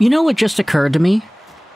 You know what just occurred to me?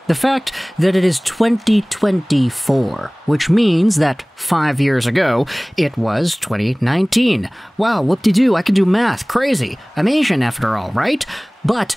The fact that it is 2024, which means that five years ago, it was 2019. Wow, whoop-de-doo, I can do math, crazy. I'm Asian after all, right? But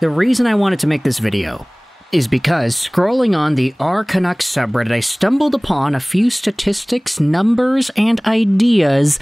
the reason I wanted to make this video is because scrolling on the R Canucks subreddit, I stumbled upon a few statistics, numbers, and ideas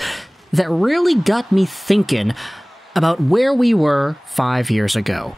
that really got me thinking about where we were five years ago.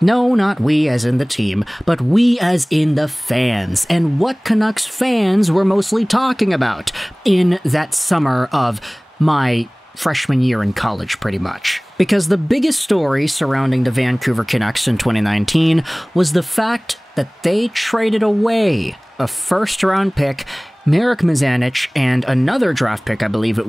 No, not we as in the team, but we as in the fans, and what Canucks fans were mostly talking about in that summer of my freshman year in college, pretty much. Because the biggest story surrounding the Vancouver Canucks in 2019 was the fact that they traded away a first round pick, Marek Mazanec, and another draft pick, I believe it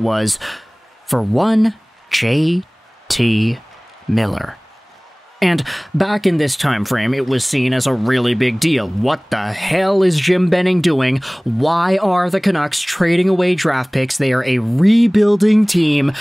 was, for one J.T. Miller. And back in this time frame, it was seen as a really big deal. What the hell is Jim Benning doing? Why are the Canucks trading away draft picks? They are a rebuilding team.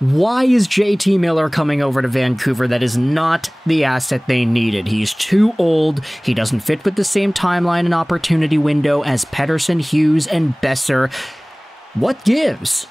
Why is JT Miller coming over to Vancouver? That is not the asset they needed. He's too old. He doesn't fit with the same timeline and opportunity window as Pettersson, Hughes, and Boeser. What gives?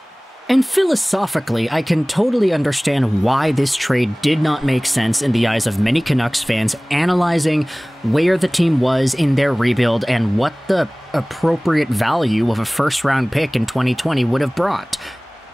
And philosophically, I can totally understand why this trade did not make sense in the eyes of many Canucks fans analyzing where the team was in their rebuild and what the appropriate value of a first round pick in 2020 would have brought.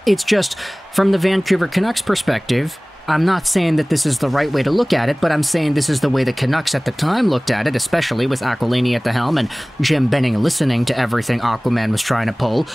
It's just, from the Vancouver Canucks perspective, I'm not saying that this is the right way to look at it, but I'm saying this is the way the Canucks at the time looked at it, especially with Aquilini at the helm and Jim Benning listening to everything Aquaman was trying to pull.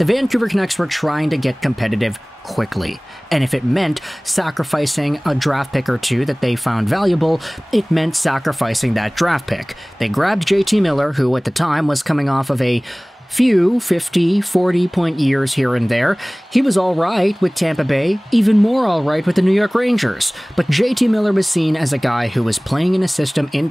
The Vancouver Canucks were trying to get competitive quickly, and if it meant sacrificing a draft pick or two that they found valuable, it meant sacrificing that draft pick. They grabbed JT Miller, who at the time was coming off of a few 50, 40 point years here and there. He was alright with Tampa Bay, even more alright with the New York Rangers. But JT Miller was seen as a guy who was playing in a system in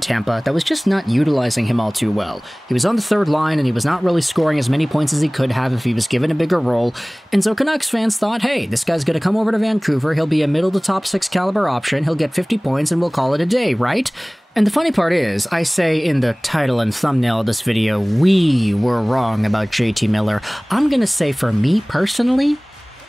Tampa that was just not utilizing him all too well. He was on the third line and he was not really scoring as many points as he could have if he was given a bigger role. And so Canucks fans thought, hey, this guy's gonna come over to Vancouver, he'll be a middle to top six caliber option, he'll get 50 points, and we'll call it a day, right? And the funny part is, I say in the title and thumbnail of this video, we were wrong about JT Miller. I'm gonna say for me personally,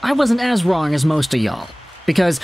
I wasn't as wrong as most of y'all. Because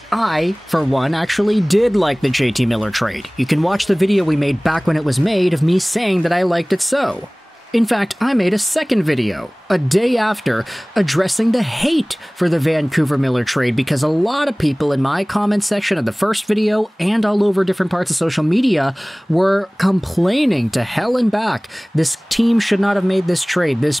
I, for one, actually did like the JT Miller trade. You can watch the video we made back when it was made of me saying that I liked it so. In fact, I made a second video, a day after, addressing the hate for the Vancouver Miller trade because a lot of people in my comment section of the first video and all over different parts of social media were complaining to hell and back. This team should not have made this trade. This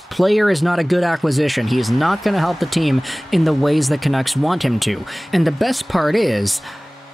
player is not a good acquisition. He is not going to help the team in the ways the Canucks want him to. And the best part is,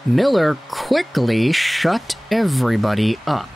Miller quickly shut everybody up.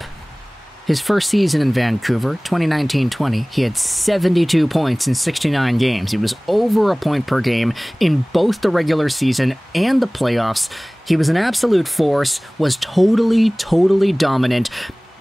His first season in Vancouver, 2019-20, he had 72 points in 69 games. He was over a point per game in both the regular season and the playoffs. He was an absolute force, was totally, totally dominant,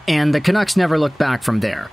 and the Canucks never looked back from there.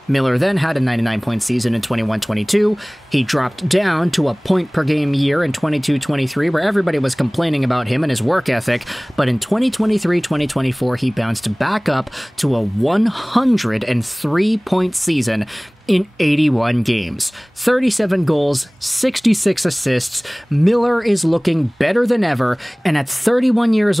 Miller then had a 99 point season in 21 22. He dropped down to a point per game year in 22 23, where everybody was complaining about him and his work ethic. But in 2023 2024, he bounced back up to a 103 point season in 81 games. 37 goals, 66 assists. Miller is looking better than ever, and at 31 years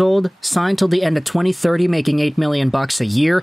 old, signed till the end of 2030, making 8 million bucks a year.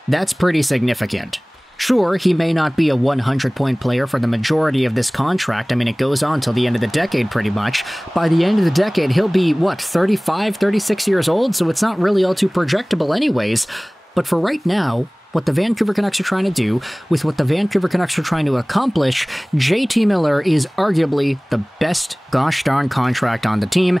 That's pretty significant. Sure, he may not be a 100 point player for the majority of this contract. I mean, it goes on till the end of the decade pretty much. By the end of the decade, he'll be, what, 35, 36 years old? So it's not really all too projectable, anyways. But for right now, what the Vancouver Canucks are trying to do, with what the Vancouver Canucks are trying to accomplish, JT Miller is arguably the best gosh darn contract on the team,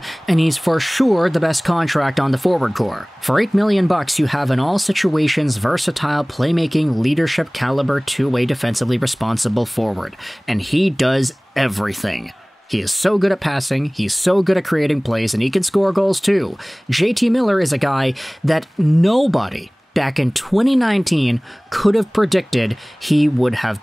and he's for sure the best contract on the forward core. For 8 million bucks, you have an all situations versatile playmaking leadership caliber two-way defensively responsible forward, and he does everything. He is so good at passing, he's so good at creating plays, and he can score goals too. JT Miller is a guy that nobody back in 2019 could have predicted he would have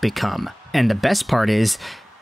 become. And the best part is,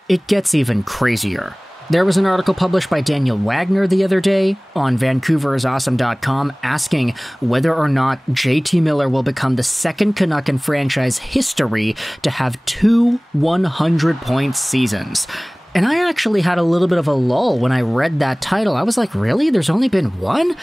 it gets even crazier. There was an article published by Daniel Wagner the other day on VancouverIsAwesome.com asking whether or not JT Miller will become the second Canuck in franchise history to have two 100 point seasons. And I actually had a little bit of a lull when I read that title. I was like, really? There's only been one?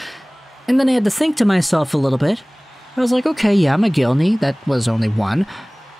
And then I had to think to myself a little bit. I was like, okay, yeah, Mogilny, that was only one.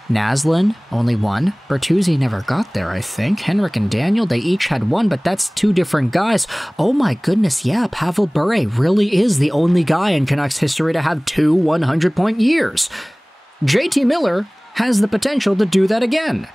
Naslund, only one. Bertuzzi never got there, I think. Henrik and Daniel, they each had one, but that's two different guys. Oh my goodness, yeah, Pavel Bure really is the only guy in Canucks history to have two 100 point years. JT Miller has the potential to do that again.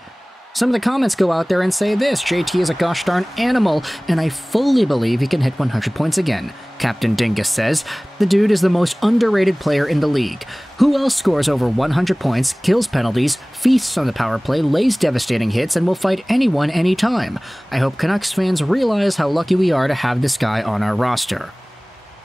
Some of the comments go out there and say this JT is a gosh darn animal, and I fully believe he can hit 100 points again. Captain Dingus says, The dude is the most underrated player in the league. Who else scores over 100 points, kills penalties, feasts on the power play, lays devastating hits, and will fight anyone anytime? I hope Canucks fans realize how lucky we are to have this guy on our roster.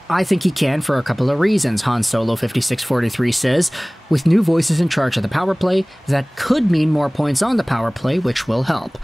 I think he can for a couple of reasons, Han Solo 5643 says. With new voices in charge of the power play, that could mean more points on the power play, which will help.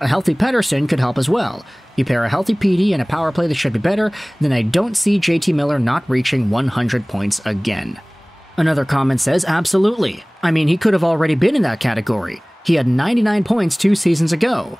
A healthy Pettersson could help as well. You pair a healthy PD and a power play that should be better, then I don't see JT Miller not reaching 100 points again. Another comment says, absolutely. I mean, he could have already been in that category. He had 99 points two seasons ago.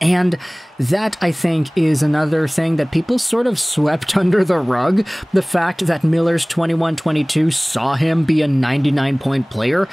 And that, I think, is another thing that people sort of swept under the rug. The fact that Miller's 21 22 saw him be a 99 point player.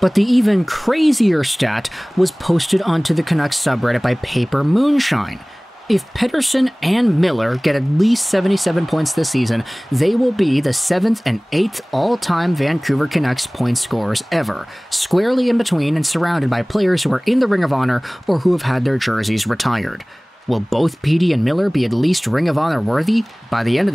But the even crazier stat was posted onto the Canucks subreddit by Paper Moonshine. If Pettersson and Miller get at least 77 points this season, they will be the seventh and eighth all time Vancouver Canucks point scorers ever, squarely in between and surrounded by players who are in the Ring of Honor or who have had their jerseys retired. Will both Petey and Miller be at least Ring of Honor worthy by the end of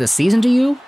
the season to you?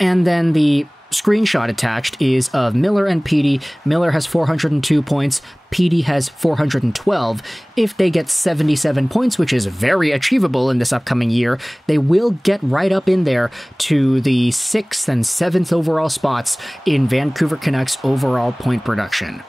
And then the screenshot attached is of Miller and Petey. Miller has 402 points, Petey has 412. If they get 77 points, which is very achievable in this upcoming year, they will get right up in there to the sixth and seventh overall spots in Vancouver Canucks overall point production,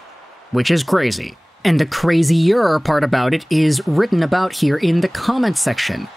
which is crazy. And the crazier part about it is written about here in the comments section.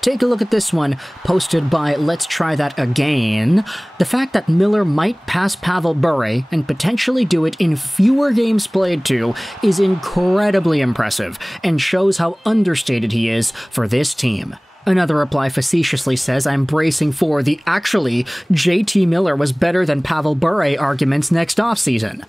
Take a look at this one, posted by Let's Try That Again. The fact that Miller might pass Pavel Bure and potentially do it in fewer games played too is incredibly impressive and shows how understated he is for this team. Another reply facetiously says, I'm bracing for the actually JT Miller was better than Pavel Bure arguments next offseason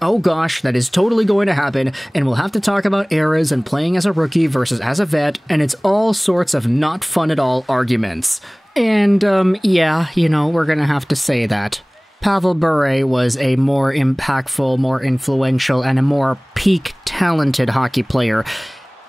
oh gosh, that is totally going to happen, and we'll have to talk about eras and playing as a rookie versus as a vet, and it's all sorts of not fun at all arguments. And, um, yeah, you know, we're gonna have to say that. Pavel Bure was a more impactful, more influential, and a more peak talented hockey player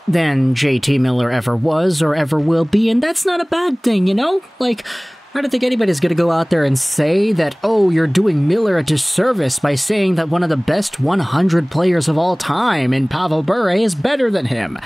than JT Miller ever was or ever will be, and that's not a bad thing, you know? Like, I don't think anybody's going to go out there and say that, oh, you're doing Miller a disservice by saying that one of the best 100 players of all time in Pavel Bure is better than him.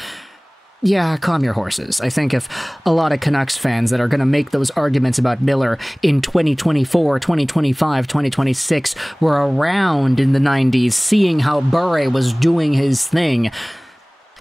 Yeah, calm your horses. I think if a lot of Canucks fans that are going to make those arguments about Miller in 2024, 2025, 2026 were around in the 90s seeing how Bure was doing his thing,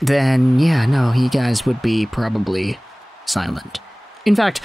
then yeah, no, you guys would be probably silent. In fact,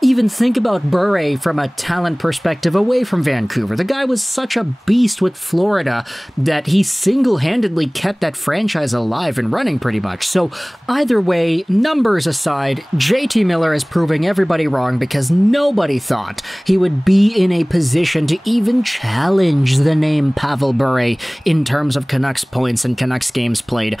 even think about Bure from a talent perspective away from Vancouver. The guy was such a beast with Florida that he single handedly kept that franchise alive and running pretty much. So, either way, numbers aside, JT Miller is proving everybody wrong because nobody thought he would be in a position to even challenge the name Pavel Bure in terms of Canucks points and Canucks games played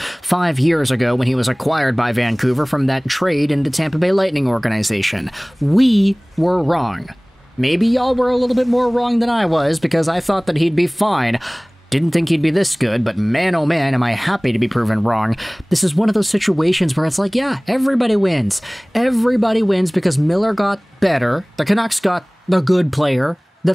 five years ago when he was acquired by Vancouver from that trade in the Tampa Bay Lightning organization. We we were wrong. Maybe y'all were a little bit more wrong than I was because I thought that he'd be fine. Didn't think he'd be this good, but man oh man, am I happy to be proven wrong. This is one of those situations where it's like, yeah, everybody wins. Everybody wins because Miller got better, the Canucks got the good player, the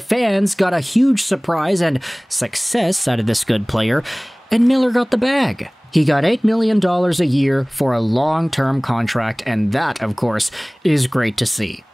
fans got a huge surprise and success out of this good player, and Miller got the bag. He got $8 million a year for a long term contract, and that, of course, is great to see.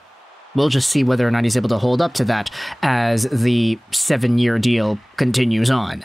We'll just see whether or not he's able to hold up to that as the seven year deal continues on.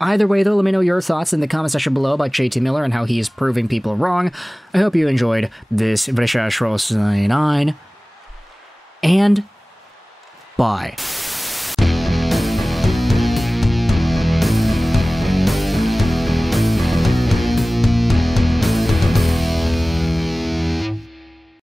Either way, though, let me know your thoughts in the comment section below about JT Miller and how he is proving people wrong. I hope you enjoyed this Vrishashros 99. And bye.